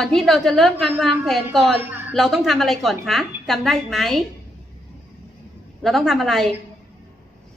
อนที่เราจะเริ่มการวางแผนก่อน เราต้องทำอะไรก่อนคะจำได้ไหม เราต้องทำอะไร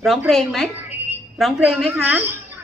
ร้องเพลงไหม ร้องเพลงไหมคะ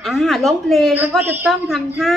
อ่า ร้องเพลงแล้วก็จะต้องทำท่า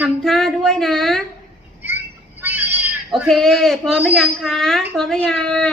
ทำท่าด้วยนะ โอเค พร้อมหรือยังคะ พร้อมหรือยัง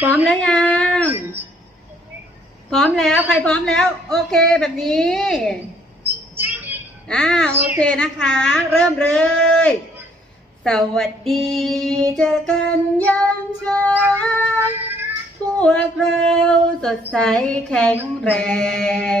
พร้อมแล้วยัง พร้อมแล้ว ใครพร้อมแล้ว โอเค แบบนี้ อ่าโอเคนะคะ เริ่มเลย สวัสดีเจอกันยามเช้าพวกเราสดใสแข็งแรง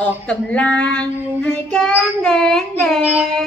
ออกกำลังให้แก้มแดงแดง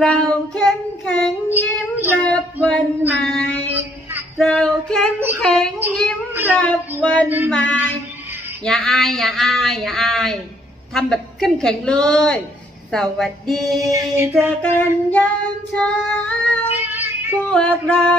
เราเข้มแข็งยิ้มรับวันใหม่ เราเข้มแข็งยิ้มรับวันใหม่ อย่าอายอย่าอายอย่าอายทำแบบเข้มแข็งเลย สวัสดีเจอกันยามเช้า พวกเรา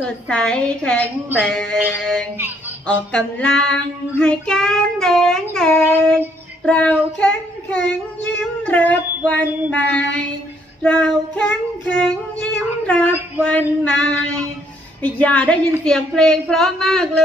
สดใสแข็งแรง ออกกำลังให้แก้มแดงแดง เราเข้มแข็งยิ้มรับวันใหม่ เราเข้มแข็งยิ้มรับวันใหม่ อย่าได้ยินเสียงเพลงเพราะมากเล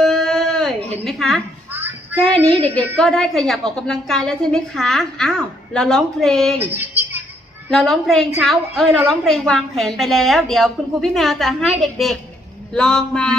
ย เห็นไหมคะ แค่นี้เด็กๆก็ได้ขยับออกกำลังกายแล้วใช่ไหมคะ อ้าว เราร้องเพลง เราร้องเพลงเช้า เอ้ย เราร้องเพลงวางแผนไปแล้ว เดี๋ยวคุณครูพี่แมวจะให้เด็กๆลองมา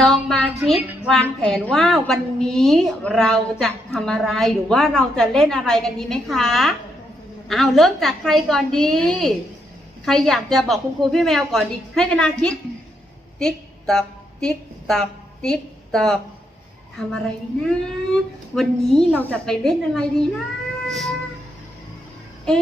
ลองมาคิดวางแผนว่าวันนี้เราจะทำอะไรหรือว่าเราจะเล่นอะไรกันดีไหมคะ อ้าว เริ่มจากใครก่อนดี ใครอยากจะบอกคุณครูพี่แมวก่อนดี ให้เวลาคิด ติ๊กตอก ติ๊กตอก ติ๊กตอก ทำอะไรดีนะ วันนี้เราจะไปเล่นอะไรดีนะ เอ๊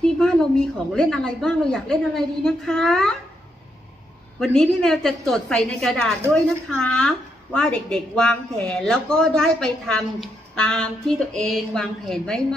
ที่บ้านเรามีของเล่นอะไรบ้างเราอยากเล่นอะไรดีนะคะ วันนี้พี่แมวจะจดใส่ในกระดาษด้วยนะคะ ว่าเด็กๆวางแผนแล้วก็ได้ไปทำตามที่ตัวเองวางแผนไว้ไหม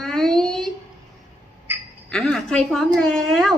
อ่าใครพร้อมแล้ว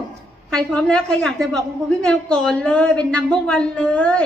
ใครพร้อมแล้วใครอยากจะบอกคุณครูพี่แมวก่อนเลย เป็นนัมเบอร์วันเลย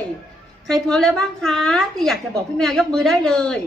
ใครพร้อมแล้วบ้างคะ ที่อยากจะบอกพี่แมวยกมือได้เลย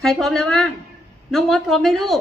ใครพร้อมแล้วบ้าง น้องมดพร้อมไหมลูก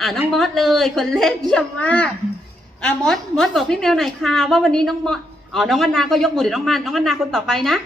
อ่าน้องมดเลย คนแรกเยี่ยมมาก อ่ามดมดบอกพี่แมวหน่อยค่ะว่าวันนี้น้องมดอ๋อน้องอันนาก็ยกมือเดี๋ยวน้องมันน้องอันนาคนต่อไปนะ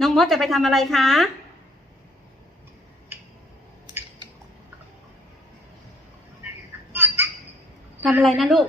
น้องมดจะไปทำอะไรคะทำอะไรนะลูก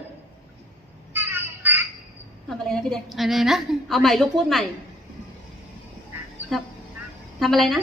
ำอะไรนะพี่เด็กอะไรนะ เอาใหม่ลูกพูดใหม่ทำทำอะไรนะ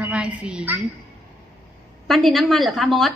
ระบายสี ปั้นดินน้ำมันเหรอคะมอส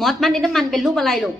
มอสปั้นดินน้ำมันเป็นรูปอะไรลูก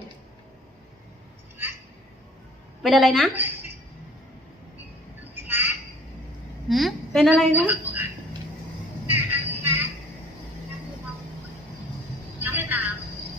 เป็นอะไรนะหืมเป็นอะไรนะ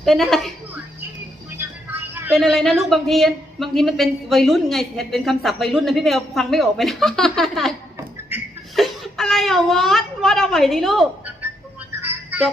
เป็นอะไร เป็นอะไรนะลูกบางทีบางทีมันเป็นวัยรุ่นไงเป็นคำศัพท์วัยรุ่นนะพี่เบลฟังไม่ออกไปนะอะไรอะวอดวอดเอาใหม่ดิลูกตัว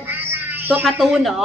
ตัวการ์ตูนเหรอ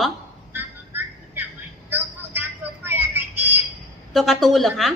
ตัวการ์ตูนเหรอคะ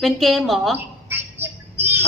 เป็นเกมเหรอ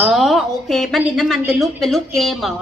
อ๋อโอเคบ้านดินน้ำมันเป็นรูปเป็นรูปเกมหรอ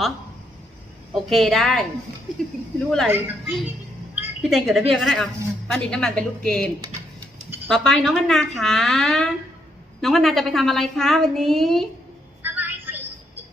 โอเคได้ รู้อะไร พี่เตงเกิดได้เพียงก็ได้อะบ้านดินน้ำมันเป็นรูปเกม ต่อไปน้องอันนาคะน้องอันนาจะไปทำอะไรคะวันนี้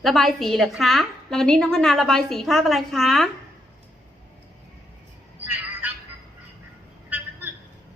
ระบายสีเหรอคะ แล้ววันนี้น้องอันนาระบายสีภาพอะไรคะ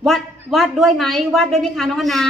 วาดวาดด้วยไหมวาดด้วยไหมคะน้องอันนา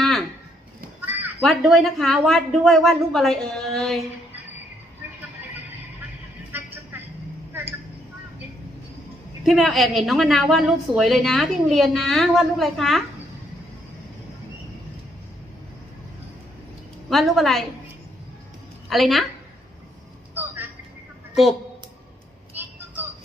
วาดด้วยนะคะ วาดด้วยวาดรูปอะไรเอ่ย พี่แมวแอบเห็นน้องอนาวาดรูปสวยเลยนะที่โรงเรียนนะวาดรูปอะไรคะวาดรูปอะไร อะไรนะ กบ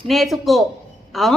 เนซุโกะอ๋อ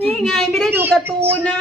นี่ไงไม่ได้ดูการ์ตูนนะ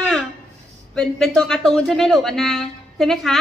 เป็นเป็นตัวการ์ตูนใช่ไหมลูกอนนาใช่ไหมคะ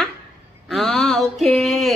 อ๋อโอเค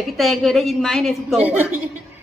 พี่เตงเคยได้ยินไหมเนซุโกะ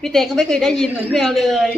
พี่เตงก็ไม่เคยได้ยินเหมือนแมวเลย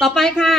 ต่อไปค่ะ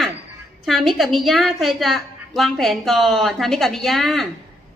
ชามิกกับมิย่าใครจะวางแผนก่อนชามิกกับมิย่า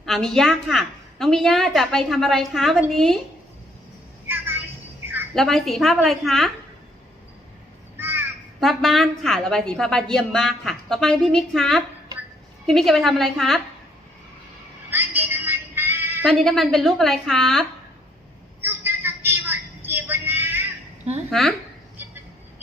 อ่ามิย่าค่ะ น้องมิย่าจะไปทำอะไรคะวันนี้ระบายสีภาพอะไรคะภาพบ้านค่ะ ระบายสีภาพบ้านเยี่ยมมากค่ะ ต่อไปพี่มิกครับ พี่มิกจะไปทำอะไรครับบ้านดินน้ำมันค่ะบ้านนี้น้ำมันเป็นรูปอะไรครับลูกเจ้าสกีบนขี่บนน้ฮะฮะ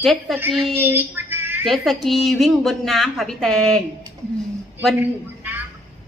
เจ็ตสกีำบนน้ เจ็ตสกีวิ่งบนน้ำค่ะพี่แตงอืมวัน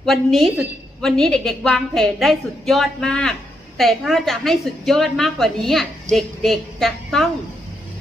วันนี้สุดวันนี้เด็กๆ วางแผนได้สุดยอดมาก แต่ถ้าจะให้สุดยอดมากกว่านี้อะเด็กๆจะต้อง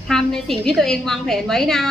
ทำในสิ่งที่ตัวเองวางแผนไว้นะ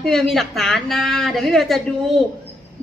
พี่แมวมีหลักฐานนะเดี๋ยวพี่แมวจะดู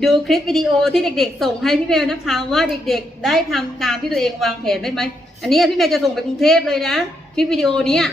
ดูคลิปวิดีโอที่เด็กๆ ส่งให้พี่แมวนะคะว่าเด็กๆ ได้ทำตามที่ตัวเองวางแผนไว้ไหม อันนี้พี่แมวจะส่งไปกรุงเทพเลยนะ คลิปวิดีโอเนี้ย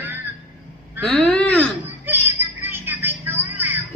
อ่า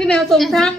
พี่แมวส่งทาง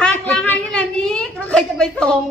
ทางไลน์นี่แหละนี้แล้วใครจะไปส่ง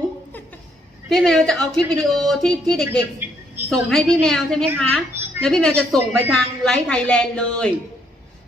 พี่แมวจะเอาคลิปวิดีโอที่ที่เด็กๆ ส่งให้พี่แมวใช่ไหมคะ แล้วพี่แมวจะส่งไปทางไลฟ์ไทยแลนด์เลย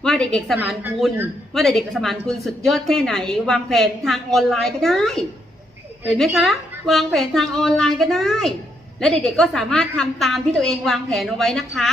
ว่าเด็กๆสมานคุณ ว่าเด็กๆสมานคุณสุดยอดแค่ไหน วางแผนทางออนไลน์ก็ได้ เห็นไหมคะ วางแผนทางออนไลน์ก็ได้ และเด็กๆก็สามารถทำตามที่ตัวเองวางแผนเอาไว้นะคะ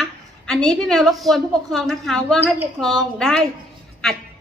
อันนี้พี่แมวรบกวนผู้ปกครองนะคะ ว่าให้ผู้ปกครองได้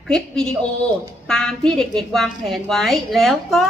คลิปวิดีโอตามที่เด็กๆวางแผนไว้ แล้วก็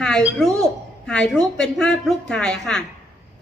ถ่ายรูปถ่ายรูปเป็นภาพรูปถ่ายอะค่ะ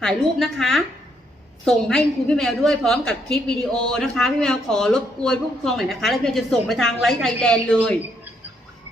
ถ่ายรูปนะคะ ส่งให้ครูพี่แมวด้วยพร้อมกับคลิปวิดีโอนะคะ พี่แมวขอรบกวนผู้ปกครองหน่อยนะคะ แล้วพี่แมวจะส่งไปทางไลฟ์ไทยแลนด์เลย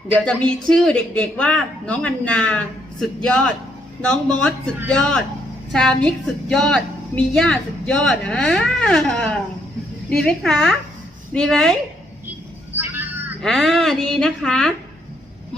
เดี๋ยวจะมีชื่อเด็กๆว่าน้องอันนาสุดยอด น้องมอสสุดยอด ชามิกสุดยอด มีย่าสุดยอดอ่าดีไหมคะ ดีไหม อ่าดีนะคะ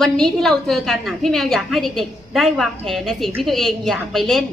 วันนี้ที่เราเจอกันน่ะพี่แมวอยากให้เด็ก ๆ ได้วางแผนในสิ่งที่ตัวเองอยากไปเล่น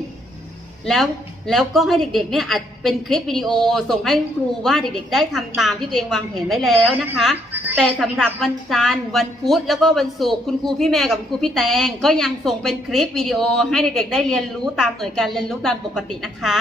แล้วแล้วก็ให้เด็กๆเนี่ยอัดเป็นคลิปวิดีโอส่งให้ครูว่าเด็กๆ ได้ทำตามที่ตัวเองวางแผนไว้แล้วนะคะ แต่สำหรับวันจันทร์วันพุธแล้วก็วันศุกร์คุณครูพี่แม่กับคุณครูพี่แตง ก็ยังส่งเป็นคลิปวิดีโอ ให้เด็กๆ ได้เรียนรู้ตามหน่วยการเรียนรู้ตามปกตินะคะ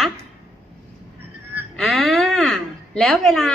อ่าแล้วเวลา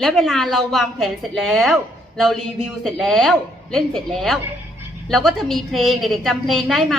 แล้วเวลาเราวางแผนเสร็จแล้ว เรารีวิวเสร็จแล้วเล่นเสร็จแล้ว เราก็จะมีเพลงเด็กๆจำเพลงได้ไหม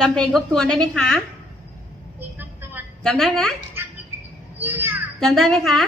จำเพลงทบทวนได้ไหมคะมีต้นตัวจำได้ไหมเนี่ยจำได้ไหมคะ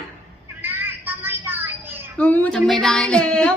จำได้จำไม่ได้เลยอืมจำไม่ได้แล้ว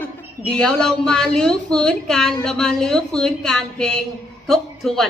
เดี๋ยวเรามาลื้อฟื้นกันเรามาลื้อฟื้นการเพลงทบทวน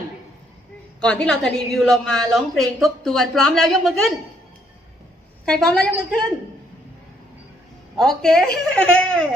ก่อนที่เราจะรีวิวเรามาร้องเพลงทบทวนพร้อมแล้วยกมือขึ้น ใครพร้อมแล้วยกมือขึ้น โอเค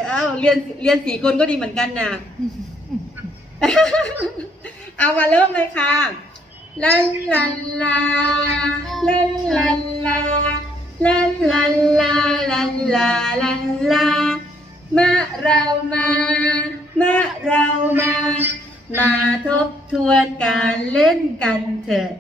เอา เรียน เรียนสี่คนก็ดีเหมือนกันนะ เอามาเริ่มเลยค่ะลาลาลาลาลาลาลาลาลาลาลาลาลามาเรามามาเรามา มาทบทวนการเล่นกันเถอะ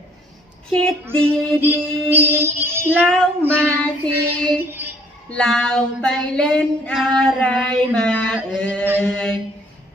คิดดีดีๆเล่ามาสิ เราไปเล่นอะไรมาเอ่ย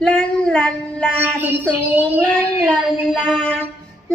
ลันลันลาสูงสูงลันลันลา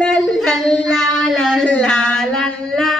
ลันลันลาลันลาลันลา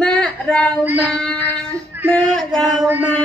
มาเรามามาเรามา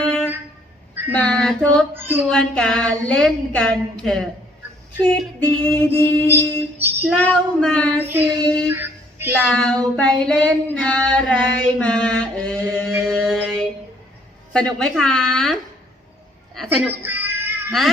มาทบทวนการเล่นกันเถอะคิดดีดีเล่ามาสิเราไปเล่นอะไรมาเอ่ย สนุกไหมคะอะสนุกอ่า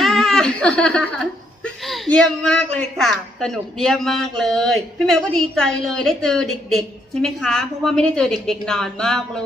เยี่ยมมากเลยค่ะ สนุกเยี่ยมมากเลย พี่แมวก็ดีใจเลยได้เจอเด็ก ๆ ใช่ไหมคะ เพราะว่าไม่ได้เจอเด็ก ๆนานมากเล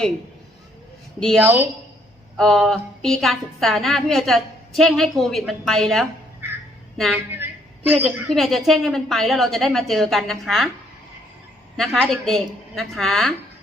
ย เดี๋ยวเอ่อปีการศึกษาหน้าพี่แมวจะเช่งให้โควิดมันไปแล้วนะพี่แมวจะพี่แมวจะเช่งให้มันไปแล้วเราจะได้มาเจอกันนะคะ นะคะ เด็กๆนะคะ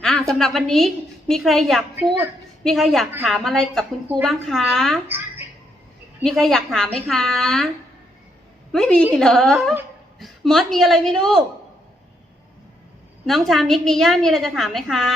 อ่าสำหรับวันนี้มีใครอยากพูด มีใครอยากถามอะไรกับคุณครูบ้างคะ มีใครอยากถามไหมคะ ไม่มีเหรอ มอสมีอะไรไหมลูก น้องชามิกมีย่ามีอะไรจะถามไหมคะ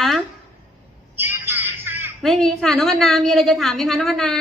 ไม่มีค่ะ น้องอนนามีอะไรจะถามไหมคะน้องอนนา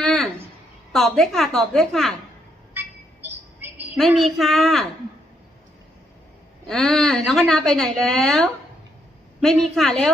ตอบด้วยค่ะ ตอบด้วยค่ะ ไม่มีค่ะอ่าน้องอนนาไปไหนแล้ว ไม่มีค่ะแล้ว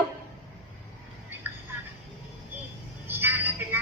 ไม่เป็นไร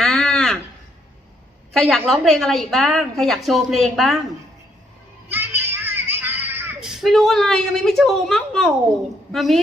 อ่า ใครอยากร้องเพลงอะไรอีกบ้าง ใครอยากโชว์เพลงบ้าง ไม่มีอะไรค่ะไม่รู้อะไรทำไมไม่โชว์มั่งโง่มามิ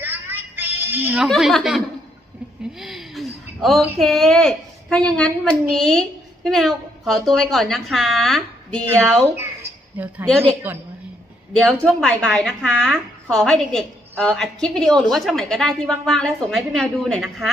เราไม่เป็นเราไม่เป็น โอเค ถ้าอย่างนั้นวันนี้พี่แมวขอตัวไปก่อนนะคะ เดี๋ยว เดี๋ยวถ่ายเดี๋ยวเด็กรูปก่อนว่าเดี๋ยวช่วงบ่ายๆนะคะ ขอให้เด็กๆเอ่ออัดคลิปวิดีโอหรือว่าช่องไหนก็ได้ที่ว่างๆ แล้วส่งให้พี่แมวดูหน่อยนะคะ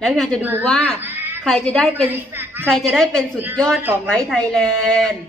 แล้วพี่แมจะดูว่าใครจะได้เป็นใครจะได้เป็นสุดยอดของไลท์ไทยแลนด์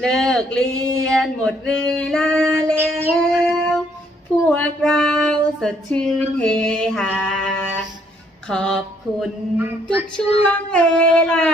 เลิกเรียนหมดเวลาแล้ว พวกเราสดชื่นเฮฮาขอบคุณทุกช่วงเวลา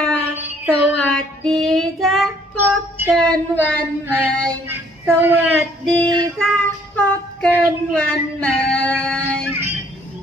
สวัสดีจ้าพบกันวันใหม่ สวัสดีจ้าพบกันวันใหม่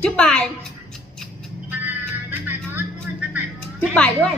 จุ๊บบาย จุ๊บบ่ายด้วย